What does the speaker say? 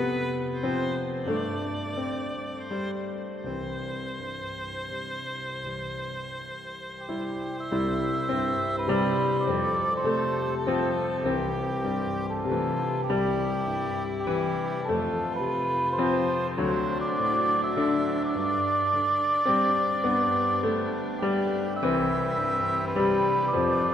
Música